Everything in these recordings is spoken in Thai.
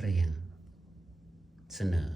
เรียง เสนอ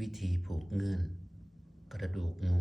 วิธีผูกเงื่อน กระดูกงู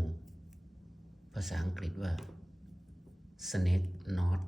ภาษาอังกฤษว่า snake knot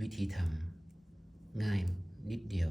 วิธีทำง่ายนิดเดียว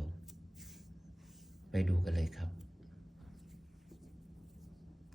ไปดูกันเลยครับ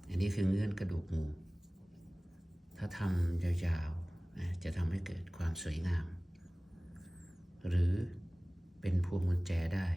อันนี้คือเงื่อนกระดูกงู ถ้าทำยาวๆจะทำให้เกิดความสวยงาม หรือ เป็นพวงกุญแจได้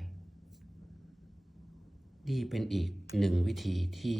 นี่เป็นอีกหนึ่งวิธีที่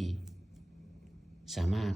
สามารถ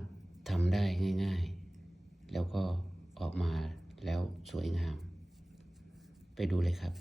ทำได้ง่ายๆ แล้วก็ออกมาแล้วสวยงาม ไปดูเลยครับ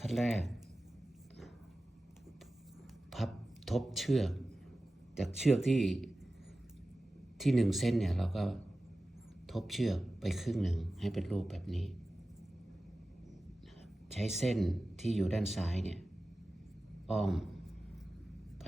ขั้น แรก พับทบเชือก จากเชือกที่ที่หนึ่งเส้นเนี่ยเราก็ทบเชือกไปครึ่งหนึ่งให้เป็นรูปแบบนี้ ใช้เส้นที่อยู่ด้านซ้ายเนี่ยอ้อมไป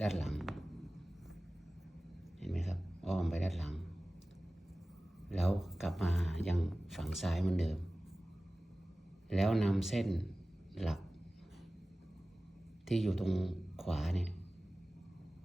ด้านหลัง เห็นไหมครับ อ้อมไปด้านหลัง แล้วกลับมายังฝั่งซ้ายเหมือนเดิม แล้วนำเส้น หลัก ที่อยู่ตรงขวาเนี่ย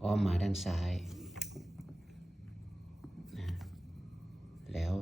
อ้อมมาด้านซ้ายนะแล้ว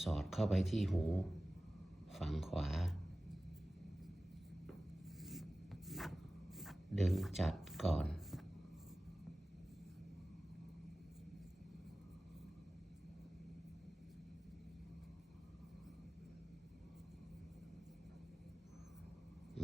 สอดเข้าไปที่หูฝั่งขวา ดึงจัดก่อน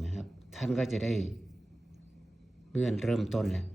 นะครับ ท่านก็จะได้เงื่อนเริ่มต้นแล้ว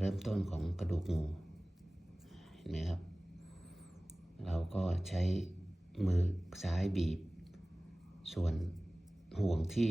เริ่มต้นของกระดูกงูเห็นไหมครับ เราก็ใช้มือซ้ายบีบ ส่วนห่วงที่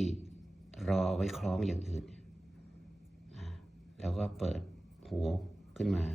รอไว้คล้องอย่างอื่นแล้วก็เปิดหูขึ้นมา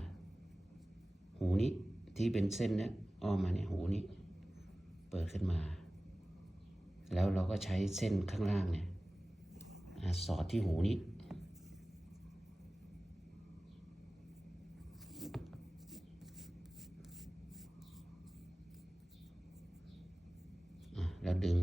หูนี้ที่เป็นเส้นเนี้ยอ้อมมาเนี่ยหูนี้ เปิดขึ้นมา แล้วเราก็ใช้เส้นข้างล่างเนี่ย สอดที่หูนี้อ่แล้วดึง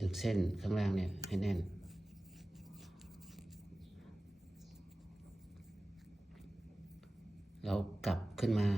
ดึงเส้นข้างล่างเนี่ยให้แน่นเรากลับขึ้นมา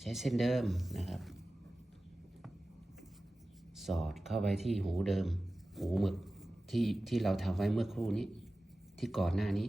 ใช้เส้นเดิมนะครับ สอดเข้าไปที่หูเดิม หูหมึก ที่ที่เราทำไว้เมื่อครู่นี้ ที่ก่อนหน้านี้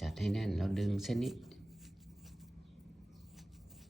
จัดให้แน่นแล้วดึงเส้นนี้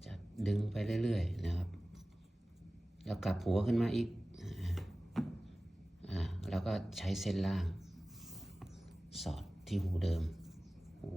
จัดดึงไปเรื่อยๆนะครับ แล้วกลับหัวขึ้นมาอีกอ่าอ่าแล้วก็ใช้เส้นล่าง สอดที่หูเดิมหู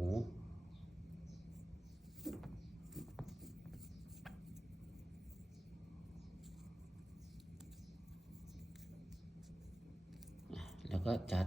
อะแล้ว ก็จัด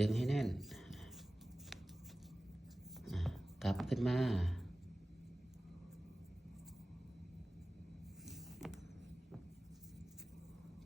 ดึงให้แน่นกลับขึ้นมา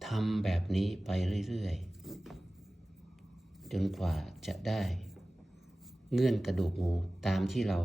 ทำแบบนี้ไปเรื่อยๆ จนกว่าจะได้ เงื่อนกระดูกงูตามที่เรา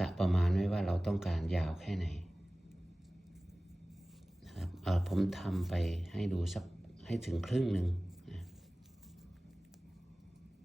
กะประมาณไว้ว่าเราต้องการยาวแค่ไหนนะครับ เอาผมทำไปให้ดูสักให้ถึงครึ่งหนึ่งนะ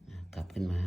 อะกลับ ขึ้นมา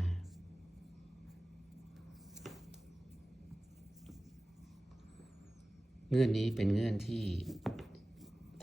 เงื่อนนี้เป็นเงื่อนที่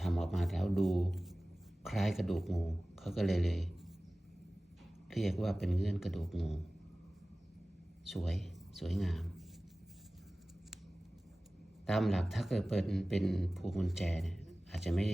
ทำออกมาแล้วดูคล้ายกระดูกงูเขาก็เลยเลย เรียกว่าเป็นเงื่อนกระดูกงู สวยสวยงาม ตามหลักถ้าเกิดเป็นเป็นพวงกุญแจเนี่ยอาจจะไม่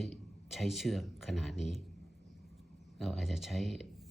ใช้เชือกขนาดนี้ เราอาจจะใช้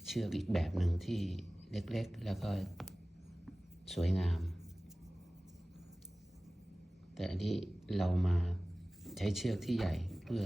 เชือกอีกแบบหนึ่งที่ เล็กๆ แล้วก็สวยงาม แต่อันนี้เรามาใช้เชือกที่ใหญ่เพื่อ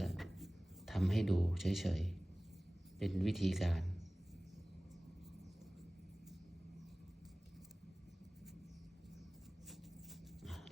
ทำให้ดูเฉยๆ เป็นวิธีการ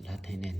รัดให้แน่น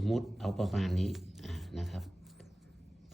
สมมุติเอาประมาณนี้นะครับ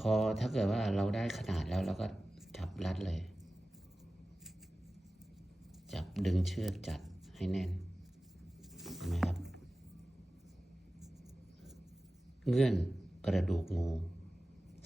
พอถ้าเกิดว่าเราได้ขนาดแล้วเราก็จับรัดเลย จับดึงเชือกจัดให้แน่นนไหมครับ เงื่อนกระดูกงู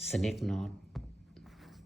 snake knot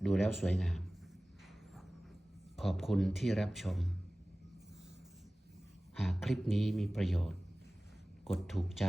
ดูแล้วสวยงาม ขอบคุณที่รับชม หากคลิปนี้มีประโยชน์ กดถูกใจ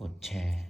กดแชร์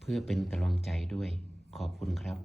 เพื่อเป็นกำลังใจด้วยขอบคุณครับ